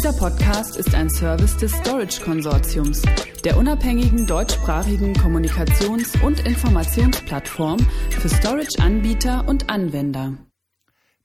Dieser Podcast ist ein Service des Storage Konsortiums, der unabhängigen deutschsprachigen Kommunikations- und Informationsplattform für Storage-Anbieter und Anwender.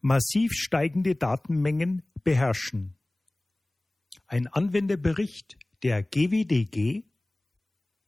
Massiv steigende Datenmengen beherrschen. Ein Anwenderbericht der GWDG,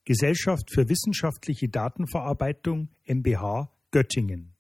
Gesellschaft für wissenschaftliche Datenverarbeitung MBH Göttingen.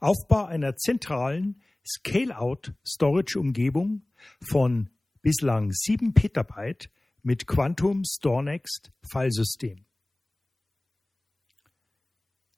Aufbau einer zentralen Scale-out-Storage-Umgebung von bislang 7 Petabyte mit Quantum StoreNext Filesystem.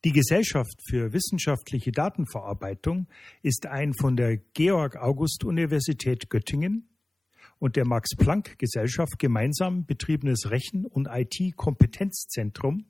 Die Gesellschaft für wissenschaftliche Datenverarbeitung ist ein von der Georg August Universität Göttingen und der Max Planck Gesellschaft gemeinsam betriebenes Rechen- und IT-Kompetenzzentrum,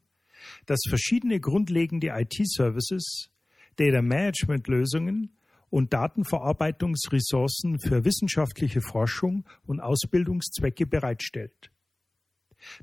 das verschiedene grundlegende IT-Services, Data Management Lösungen und Datenverarbeitungsressourcen für wissenschaftliche Forschung und Ausbildungszwecke bereitstellt.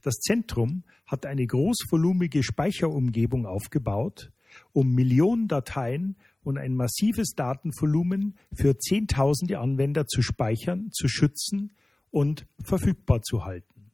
Das Zentrum hat eine großvolumige Speicherumgebung aufgebaut, um Millionen Dateien und ein massives Datenvolumen für Zehntausende Anwender zu speichern, zu schützen und verfügbar zu halten.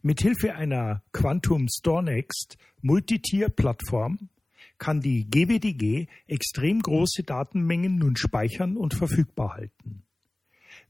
Mithilfe einer Quantum StoreNext Multitier-Plattform kann die GWDG extrem große Datenmengen nun speichern und verfügbar halten.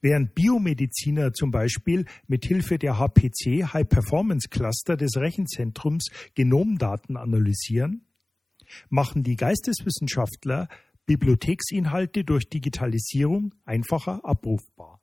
Während Biomediziner zum Beispiel mit Hilfe der HPC High Performance Cluster des Rechenzentrums Genomdaten analysieren, machen die Geisteswissenschaftler Bibliotheksinhalte durch Digitalisierung einfacher abrufbar.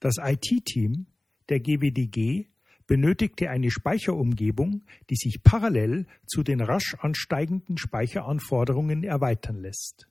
Das IT-Team der GWDG benötigte eine Speicherumgebung, die sich parallel zu den rasch ansteigenden Speicheranforderungen erweitern lässt.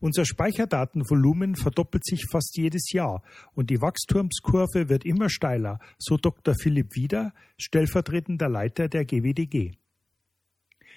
Unser Speicherdatenvolumen verdoppelt sich fast jedes Jahr und die Wachstumskurve wird immer steiler, so Dr. Philipp Wieder, stellvertretender Leiter der GWDG.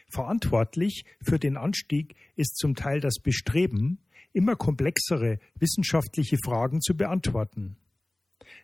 Verantwortlich für den Anstieg ist zum Teil das Bestreben, immer komplexere wissenschaftliche Fragen zu beantworten.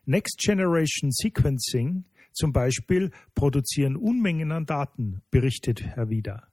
Next Generation Sequencing zum Beispiel produzieren Unmengen an Daten, berichtet Herr Wieder.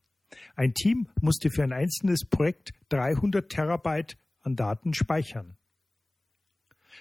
Ein Team musste für ein einzelnes Projekt 300 Terabyte an Daten speichern.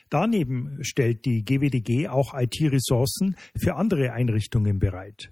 Daneben stellt die GWDG auch IT-Ressourcen für andere Einrichtungen bereit.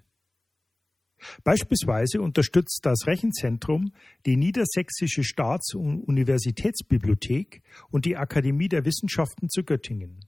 Beispielsweise unterstützt das Rechenzentrum die Niedersächsische Staats- und Universitätsbibliothek und die Akademie der Wissenschaften zu Göttingen.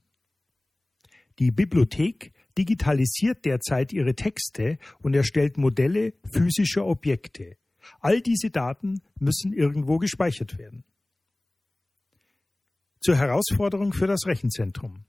Die Bibliothek digitalisiert derzeit ihre Texte und erstellt Modelle physischer Objekte. All diese Daten müssen irgendwo gespeichert werden. Zur Herausforderung für das Rechenzentrum.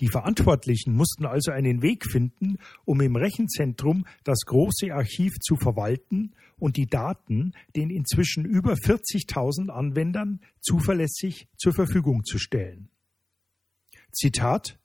Die Verantwortlichen mussten also einen Weg finden, um im Rechenzentrum das große Archiv zu verwalten und die Daten den inzwischen über 40.000 Anwendern zuverlässig zur Verfügung zu stellen. Zitat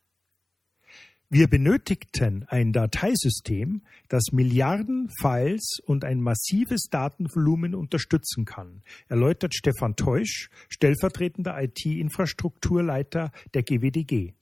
wir benötigten ein Dateisystem, das Milliarden Files und ein massives Datenvolumen unterstützen kann, erläutert Stefan Teusch, stellvertretender IT-Infrastrukturleiter der GWDG.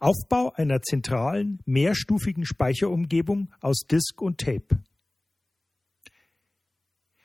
Aufbau einer zentralen, mehrstufigen Speicherumgebung aus Disk und Tape.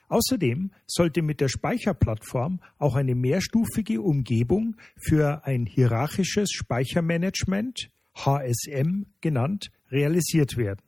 Außerdem sollte mit der Speicherplattform auch eine mehrstufige Umgebung für ein hierarchisches Speichermanagement, HSM genannt, realisiert werden.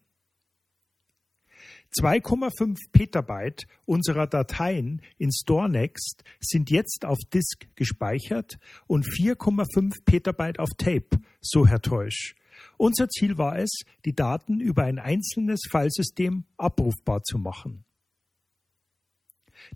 2,5 Petabyte unserer Dateien in StoreNext sind jetzt auf Disk gespeichert und 4,5 Petabyte auf Tape, so Herr Teusch. Unser Ziel war es, die Daten über ein einzelnes Filesystem abrufbar zu machen.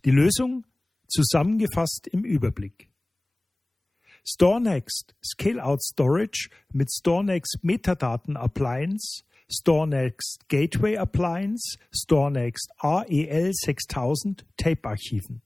Die Lösung zusammengefasst im Überblick. StoreNext Scale-out Storage mit StoreNext Metadaten Appliance, StoreNext Gateway Appliance, StoreNext AEL 6000 Tape Archiven.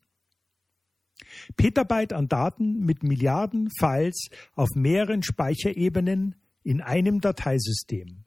Petabyte an Daten mit Milliarden Files auf mehreren Speicherebenen in einem Dateisystem.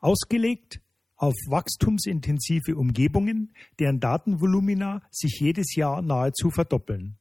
Ausgelegt auf wachstumsintensive Umgebungen, deren Datenvolumina sich jedes Jahr nahezu verdoppeln.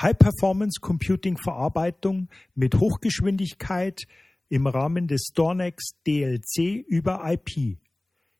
High-Performance Computing Verarbeitung mit Hochgeschwindigkeit im Rahmen des StorNext DLC über IP.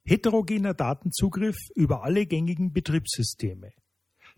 Heterogener Datenzugriff über alle gängigen Betriebssysteme.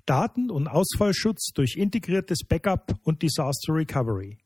Daten- und Ausfallschutz durch integriertes Backup und Disaster Recovery.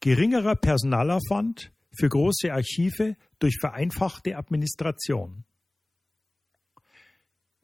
Geringerer Personalaufwand für große Archive durch vereinfachte Administration.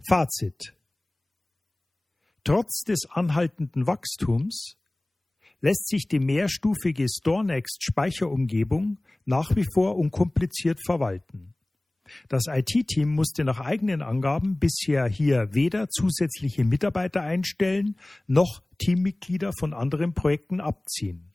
Fazit. Trotz des anhaltenden Wachstums lässt sich die mehrstufige StoreNext Speicherumgebung nach wie vor unkompliziert verwalten. Das IT-Team musste nach eigenen Angaben bisher hier weder zusätzliche Mitarbeiter einstellen noch Teammitglieder von anderen Projekten abziehen.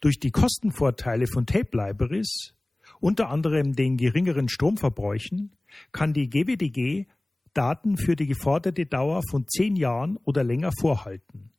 Durch die Kostenvorteile von Tape Libraries, unter anderem den geringeren Stromverbräuchen, kann die GWDG Daten für die geforderte Dauer von zehn Jahren oder länger vorhalten.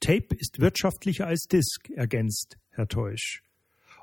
Tape ist wirtschaftlicher als Disk, ergänzt Herr Teusch.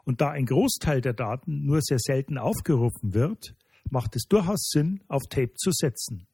Und da ein Großteil der Daten nur sehr selten aufgerufen wird, macht es durchaus Sinn, auf Tape zu setzen.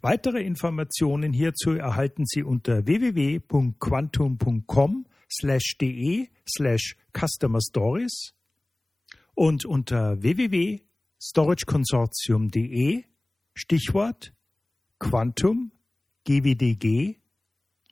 Weitere Informationen hierzu erhalten Sie unter www.quantum.com de slash customer stories und unter www.storageconsortium.de Stichwort Quantum GWDG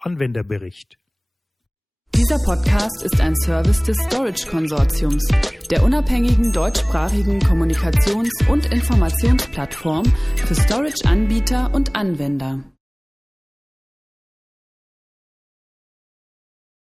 Anwenderbericht. Dieser Podcast ist ein Service des Storage Konsortiums, der unabhängigen deutschsprachigen Kommunikations- und Informationsplattform für Storage-Anbieter und Anwender.